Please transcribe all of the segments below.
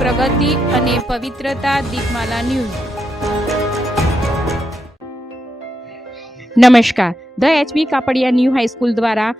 પ્રગતિ અને પવિત્રતા દીપમાલા ન્યૂઝ. નમસ્કાર. The HB Kapadia new high school દ્વારા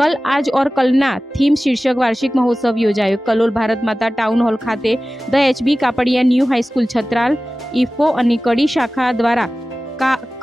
કલ આજ ઓર કલના થીમ શીર્ષક વાર્ષિક મહોત્સવ યોજાયો. કલોલ ભારત માતા ટાઉન હોલ ખાતે the HB Kapadia new high school Chhatral ઇફો અને કડી શાખા દ્વારા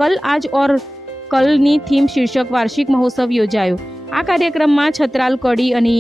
કલ આજ ઓર કલની થીમ શીર્ષક વાર્ષિક મહોત્સવ યોજાયો. આ કાર્યક્રમમાં છત્રાલ કડી અને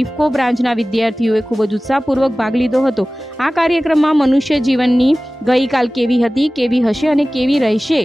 ઇફકો બ્રાન્ચના વિદ્યાર્થીઓએ ખૂબ જ ઉત્સાહપૂર્વક ભાગ લીધો હતો. આ કાર્યક્રમમાં મનુષ્ય જીવનની ગઈકાલ કેવી હતી, કેવી હશે અને કેવી રહેશે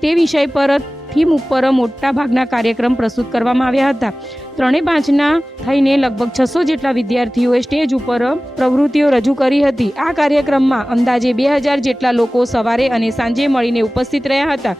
તે વિષય પર થીમ ઉપર મોટા ભાગના કાર્યક્રમ પ્રસ્તુત કરવામાં આવ્યા હતા. ત્રણેય પાંચના થઈને લગભગ છસો જેટલા વિદ્યાર્થીઓએ સ્ટેજ ઉપર પ્રવૃત્તિઓ રજૂ કરી હતી. આ કાર્યક્રમમાં અંદાજે બે હજાર જેટલા લોકો સવારે અને સાંજે મળીને ઉપસ્થિત રહ્યા હતા.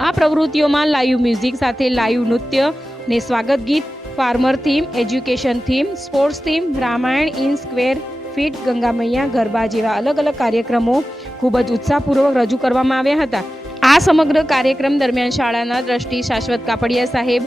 આ પ્રવૃત્તિઓમાં લાઈવ મ્યુઝિક સાથે લાઈવ નૃત્ય ને સ્વાગત ગીત farmer theme education theme sports theme Ramayan in square fit Ganga મૈયા ગરબા જેવા અલગ અલગ કાર્યક્રમો ખૂબ જ ઉત્સાહપૂર્વક રજૂ કરવામાં આવ્યા હતા. આ સમગ્ર કાર્યક્રમ દરમિયાન શાળાના દ્રષ્ટિ શાશ્વત કાપડિયા સાહેબ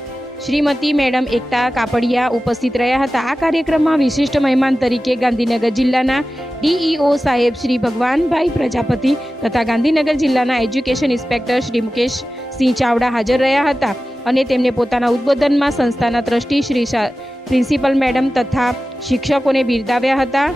શ્રીમતી મેડમ એકતા કાપડિયા ઉપસ્થિત રહ્યા હતા. આ કાર્યક્રમમાં વિશિષ્ટ મહેમાન તરીકે ગાંધીનગર જિલ્લાના ડીઈઓ સાહેબ શ્રી ભગવાનભાઈ પ્રજાપતિ તથા ગાંધીનગર જિલ્લાના એજ્યુકેશન ઇન્સ્પેક્ટર શ્રી મુકેશ સિંહ ચાવડા હાજર રહ્યા હતા અને તેમને પોતાના ઉદ્બોધનમાં સંસ્થાના ટ્રસ્ટી શ્રી પ્રિન્સિપલ મેડમ તથા શિક્ષકોને બિરદાવ્યા હતા.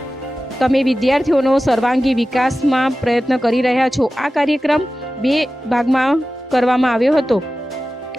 તમે વિદ્યાર્થીઓનો સર્વાંગી વિકાસમાં પ્રયત્ન કરી રહ્યા છો. આ કાર્યક્રમ બે ભાગમાં કરવામાં આવ્યો હતો.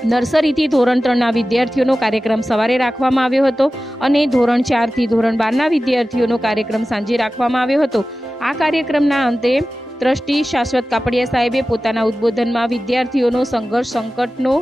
નર્સરીથી ધોરણ ત્રણના વિદ્યાર્થીઓનો કાર્યક્રમ સવારે રાખવામાં આવ્યો હતો અને ધોરણ ચારથી ધોરણ બારના વિદ્યાર્થીઓનો કાર્યક્રમ સાંજે રાખવામાં આવ્યો હતો. આ કાર્યક્રમના અંતે ટ્રસ્ટી શાશ્વત કાપડિયા સાહેબે પોતાના ઉદ્બોધનમાં વિદ્યાર્થીઓનો સંઘર્ષ સંકટનો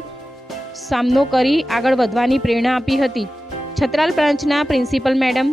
સામનો કરી આગળ વધવાની પ્રેરણા આપી હતી. છત્રાલ બ્રાન્ચના પ્રિન્સિપલ મેડમ,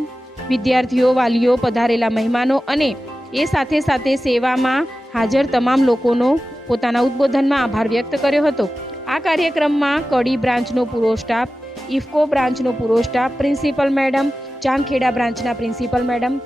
વિદ્યાર્થીઓ, વાલીઓ, પધારેલા મહેમાનો અને એ સાથે સાથે સેવામાં હાજર તમામ લોકોનો પોતાના ઉદ્બોધનમાં આભાર વ્યક્ત કર્યો હતો. આ કાર્યક્રમમાં કડી બ્રાન્ચનો પૂરો સ્ટાફ, ઇફકો બ્રાન્ચનો પૂરો સ્ટાફ પ્રિન્સિપલ મેડમ ચાંદખેડા બ્રાન્ચના પ્રિન્સિપલ મેડમ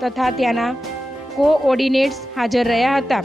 તથા ત્યાંના કોઓર્ડિનેટ્સ હાજર રહ્યા હતા.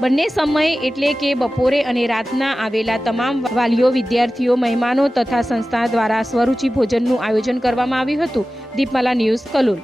બંને સમયે એટલે કે બપોરે અને રાતના આવેલા તમામ વાલીઓ, વિદ્યાર્થીઓ, મહેમાનો તથા સંસ્થા દ્વારા સ્વરૂચિ ભોજનનું આયોજન કરવામાં આવ્યું હતું. Deepmala news Kalol.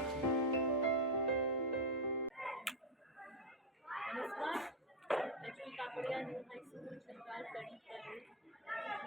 Lakshmi Kakadia new high school Chhatral Kadi Kalol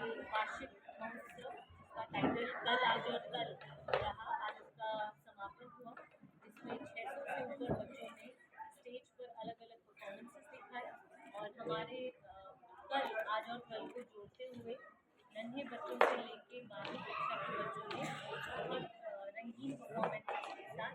ये वार्षिक महोत्सव, जिसका टाइटल कल आज और कल रहा, आज उसका समापन हुआ। जिसमें 600 से ऊपर बच्चों ने स्टेज पर अलग अलग परफॉर्मेंसेस दिखाए और हमारे कल, आज और कल को जोड़ते हुए नन्हे बच्चों से लेके बारहवीं कक्षा के बच्चों ने बहुत रंगीन परफॉर्मेंसेस के साथ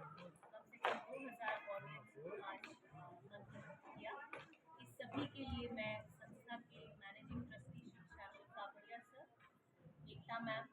कम से कम दो हज़ार ऑडियंस आज अ, मंथन किया इस सभी के लिए मैं संस्था के managing trustee Shri Shashwat Kapadia sir, Ekta ma'am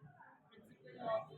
principal of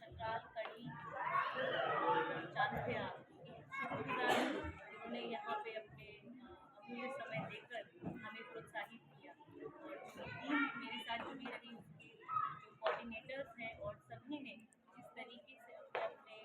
Chhatral Kadi Chandkhiya शुक्रगुजार उन्होंने यहाँ पे अपने अमूल्य समय देकर हमें प्रोत्साहित किया। और टीम मेरे साथ जुड़ी रही उसके जो कोऑर्डिनेटर्स हैं और सभी ने जिस तरीके से अपने अपने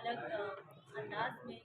अलग अंदाज में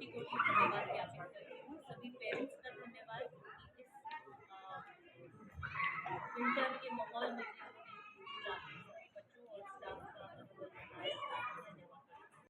কোটি কোটি ধন্যবাদ জ্ঞাপন